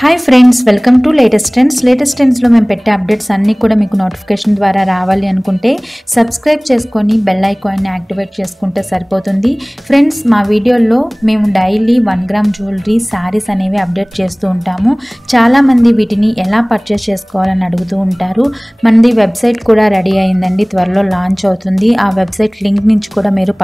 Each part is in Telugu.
Hi friends welcome to latest trends latest ట్రెండ్స్లో మేము పెట్టే అప్డేట్స్ అన్నీ కూడా మీకు నోటిఫికేషన్ ద్వారా రావాలి అనుకుంటే సబ్స్క్రైబ్ చేసుకొని బెల్ ఐకాన్ని యాక్టివేట్ చేసుకుంటే సరిపోతుంది. ఫ్రెండ్స్ మా వీడియోల్లో మేము daily one gram jewellery saris అనేవి అప్డేట్ చేస్తూ ఉంటాము. చాలామంది వీటిని ఎలా పర్చేస్ చేసుకోవాలని అడుగుతూ ఉంటారు. మనది వెబ్సైట్ కూడా రెడీ అయిందండి త్వరలో లాంచ్ అవుతుంది. ఆ వెబ్సైట్ లింక్ నుంచి కూడా మీరు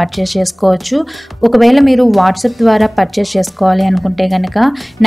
పర్చేస్ చేసుకోవచ్చు. ఒకవేళ మీరు వాట్సాప్ ద్వారా పర్చేస్ చేసుకోవాలి అనుకుంటే కనుక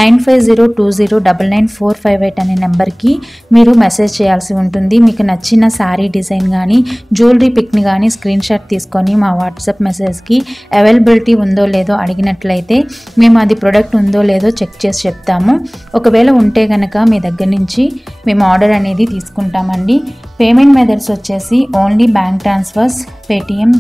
nine five zero two zero double nine four five eight అనే నెంబర్కి మీరు మెసేజ్ చేయాల్సి ఉంటుంది. మీకు నచ్చిన శారీ డిజైన్ కానీ జ్యువెలరీ పిక్ని కానీ స్క్రీన్ షాట్ తీసుకొని మా వాట్సాప్ మెసేజ్కి అవైలబిలిటీ ఉందో లేదో అడిగినట్లయితే మేము అది ప్రొడక్ట్ ఉందో లేదో చెక్ చేసి చెప్తాము. ఒకవేళ ఉంటే కనుక మీ దగ్గర నుంచి మేము ఆర్డర్ అనేది తీసుకుంటామండి. పేమెంట్ మెథడ్స్ వచ్చేసి only bank transfers Paytm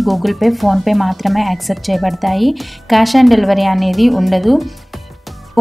Google Pay PhonePe మాత్రమే యాక్సెప్ట్ చేయబడతాయి. క్యాష్ ఆన్ డెలివరీ అనేది ఉండదు.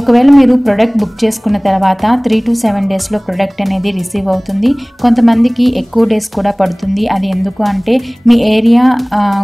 ఒకవేళ మీరు ప్రొడక్ట్ బుక్ చేసుకున్న తర్వాత త్రీ టు సెవెన్ డేస్లో ప్రొడక్ట్ అనేది రిసీవ్ అవుతుంది. కొంతమందికి ఎక్కువ డేస్ కూడా పడుతుంది. అది ఎందుకు అంటే మీ ఏరియా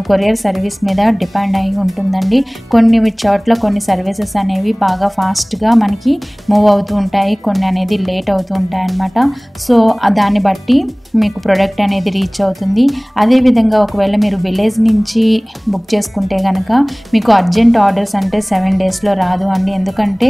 కొరియర్ సర్వీస్ మీద డిపెండ్ అయి ఉంటుందండి. కొన్ని చోట్ల కొన్ని సర్వీసెస్ అనేవి బాగా ఫాస్ట్గా మనకి మూవ్ అవుతూ ఉంటాయి. కొన్ని అనేది లేట్ అవుతూ ఉంటాయి అన్నమాట సో దాన్ని బట్టి మీకు ప్రోడక్ట్ అనేది రీచ్ అవుతుంది. అదేవిధంగా ఒకవేళ మీరు విలేజ్ నుంచి బుక్ చేసుకుంటే కనుక మీకు అర్జెంట్ ఆర్డర్స్ అంటే సెవెన్ డేస్లో రాదు అండి. ఎందుకంటే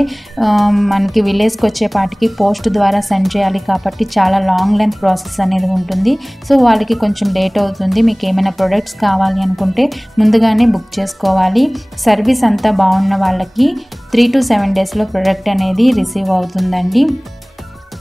మనకి విలేజ్కి వచ్చేపాటికి పోస్ట్ ద్వారా సెండ్ చేయాలి కాబట్టి చాలా లాంగ్ లెంత్ ప్రాసెస్ అనేది ఉంటుంది. సో వాళ్ళకి కొంచెం లేట్ అవుతుంది. మీకు ఏమైనా ప్రొడక్ట్స్ కావాలి అనుకుంటే ముందుగానే బుక్ చేసుకోవాలి. సర్వీస్ అంతా బాగున్న వాళ్ళకి త్రీ టు సెవెన్ డేస్లో ప్రొడక్ట్ అనేది రిసీవ్ అవుతుందండి.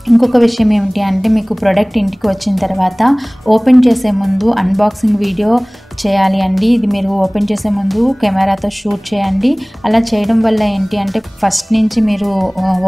ఇంకొక విషయం ఏమిటి అంటే మీకు ప్రోడక్ట్ ఇంటికి వచ్చిన తర్వాత ఓపెన్ చేసే ముందు అన్బాక్సింగ్ వీడియో చేయాలి అండి. ఇది మీరు ఓపెన్ చేసే ముందు కెమెరాతో షూట్ చేయండి. అలా చేయడం వల్ల ఏంటి అంటే ఫస్ట్ నుంచి మీరు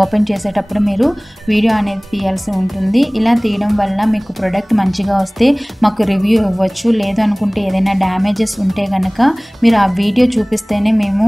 ఓపెన్ చేసేటప్పుడు మీరు వీడియో అనేది తీయాల్సి ఉంటుంది. ఇలా తీయడం వల్ల మీకు ప్రోడక్ట్ మంచిగా వస్తే మాకు రివ్యూ ఇవ్వచ్చు. లేదు అనుకుంటే ఏదైనా డ్యామేజెస్ ఉంటే కనుక మీరు ఆ వీడియో చూపిస్తేనే మేము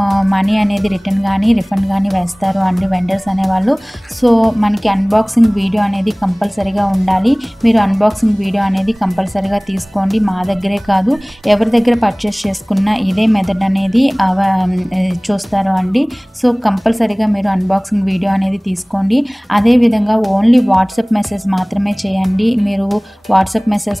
మనీ అనేది రిటర్న్ కానీ రిఫండ్ కానీ వేస్తారు అండి వెండర్స్ అనేవాళ్ళు. సో మనకి అన్బాక్సింగ్ వీడియో అనేది కంపల్సరీగా ఉండాలి. మీరు అన్బాక్సింగ్ వీడియో అనేది కంపల్సరీగా తీసుకోండి. మా దగ్గరే కాదు. ఎవరి దగ్గర పర్చేస్ చేసుకున్నా ఇదే మెథడ్ అనేది అవ- చూస్తారు అండి. సో కంపల్సరీగా మీరు అన్బాక్సింగ్ వీడియో అనేది తీసుకోండి. అదేవిధంగా ఓన్లీ వాట్సాప్ మెసేజ్ మాత్రమే చేయండి. మీరు వాట్సాప్ మెసేజ్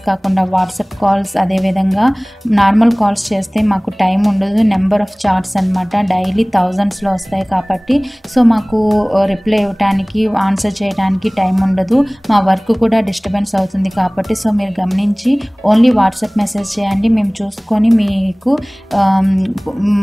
కాకుండా వాట్సాప్ కాల్స్ అదేవిధంగా నార్మల్ కాల్స్ చేస్తే మాకు టైం ఉండదు. నెంబర్ ఆఫ్ చార్ట్స్ అనమాట డైలీ థౌజండ్స్లో వస్తాయి కాబట్టి. సో మాకు రిప్లై ఇవ్వడానికి ఆన్సర్ చేయడానికి టైం ఉండదు. మా వర్క్ కూడా డిస్టర్బెన్స్ అవుతుంది కాబట్టి. సో మీరు గమనించి ఓన్లీ వాట్సాప్ మెసేజ్ చేయండి. మేము చూసుకొని మీకు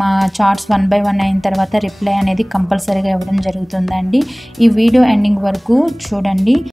మా చార్ట్స్ వన్ బై వన్ అయిన తర్వాత రిప్లై అనేది కంపల్సరీగా ఇవ్వడం జరుగుతుందండి. ఈ వీడియో ఎండింగ్ వరకు చూడండి.